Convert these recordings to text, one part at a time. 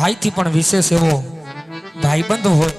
ભાઈથી પણ વિશેષ એવો ભાઈબંધ હોય.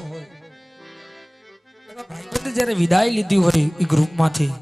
ભાઈબંધ જ્યારે વિદાય લીધી હોય એ ગ્રુપમાંથી,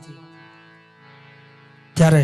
ત્યારે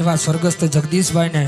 એવા સ્વર્ગસ્થ જગદીશભાઈને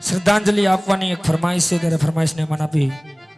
શ્રદ્ધાંજલિ આપવાની એક ફરમાઈશ છે. ત્યારે ફરમાઈશને માન આપી,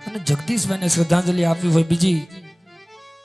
અને જગદીશભાઈને શ્રદ્ધાંજલિ આપવી હોય બીજી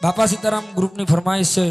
બાપા સીતારામ ગ્રુપની ફરમાઈશ છે.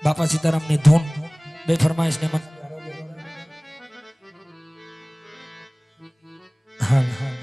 બાપા સીતારામની ધૂન, બે ફરમાઈશને મન હા હા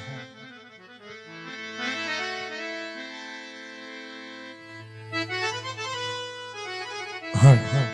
હા હા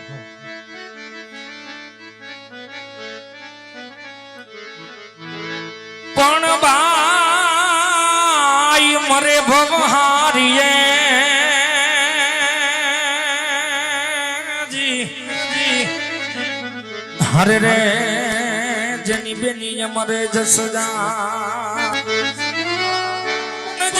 પણ બાઈ મરે ભવહારીએ જી જી હરે રે જેની બેની અમારે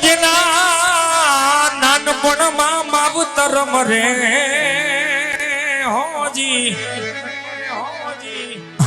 જેના નાનપણમાં માવતર મરે હોજી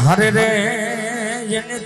હરે રે એને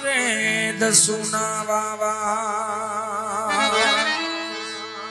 ચારે દસુના વાવા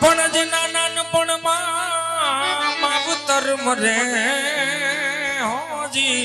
પણ જ નાનપણમાં માવતર મરે. હોજી,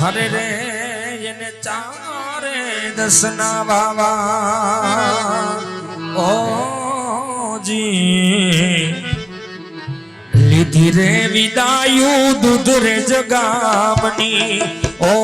હરે રે, એને ચારે દસના વાવા ઓજી લીધી રે વિદાયું, દૂધ રે જગામની. ઓ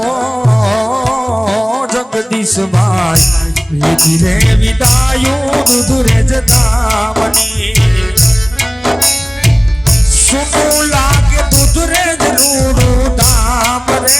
જગદીશભાઈ લીધી રે વિદાયું દૂધ રે જગામની સુનું લાગે દૂધ રે જરૂરું દામ રે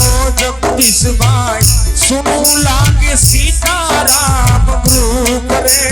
ઓ જગદીશભાઈ સુનું લાગે સીતારામ ગ્રુપ રે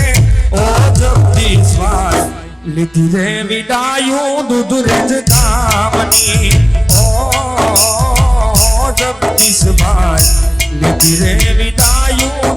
ઓ જગદીશભાઈ લીધી રે વિદાયું દૂધ રે દામની ઓ જગદીશભાઈ લીધી నితిదేవి నాయూను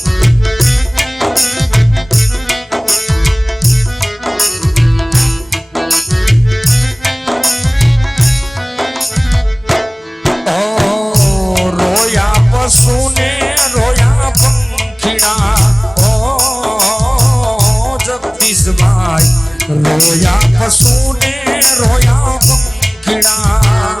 રોયા પશુને રોયા પંખીડા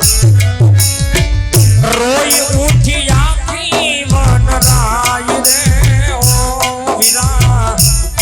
રોઈ ઉઠી આખી વનરાય રે ઓ વીરા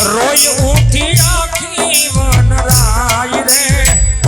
રોઈ ઉઠી આખી વનરાય રે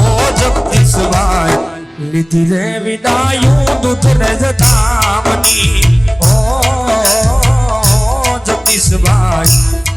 ઓ જગદીશભાઈ લીધી રે વિદાયું દૂધ રે જતામની ઓ જગદીશભાઈ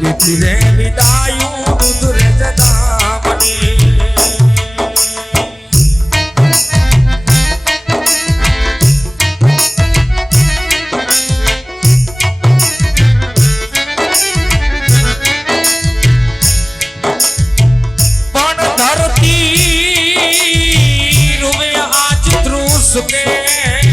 લીધી રે વિદાયું દૂધ રે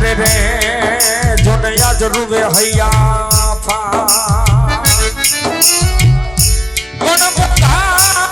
હરે રે જોને આજ રૂવે હૈયા ફા પણ બધા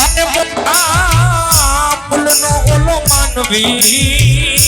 અને મોટા પુલનો ઓલો માનવી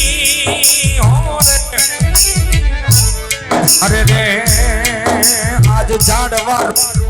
હોરે. અરે રે આજ ઝાડવા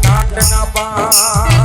નાટના પા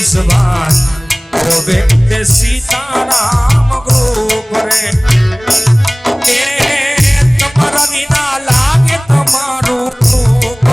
વિશ્વાસ. રોબે તે સીતારામ ગ્રુપ રે તે તમારા વિના લાગે તમારું ગ્રુપ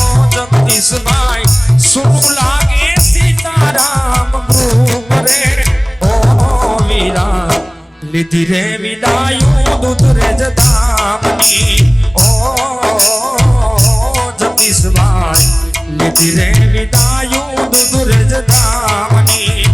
ઓ જગદીશભાઈ, શું લાગે સીતારામ ગ્રુપ રે ઓ વીરા, લીધી રે વિદાયું દૂધ રે જતા ઓ જગદીશભાઈ લીધી રે વિદાયું દુધરેજ ધામની